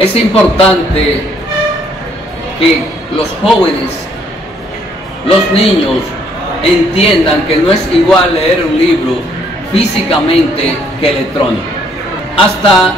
Es importante que los jóvenes, los niños, entiendan que no es igual leer un libro físicamente que electrónico. Hasta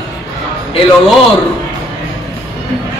el olor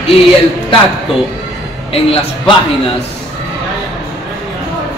y el tacto en las páginas,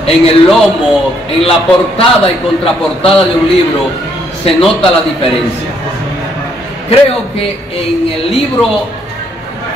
en el lomo, en la portada y contraportada de un libro, se nota la diferencia. Creo que en el libro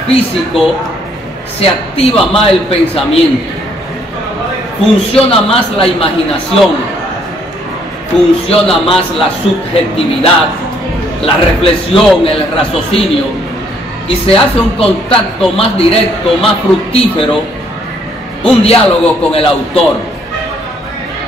físico se activa más el pensamiento, funciona más la imaginación, funciona más la subjetividad, la reflexión, el raciocinio, y se hace un contacto más directo, más fructífero, un diálogo con el autor.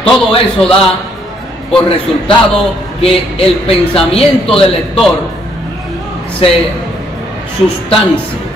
Todo eso da por resultado que el pensamiento del lector se sustancia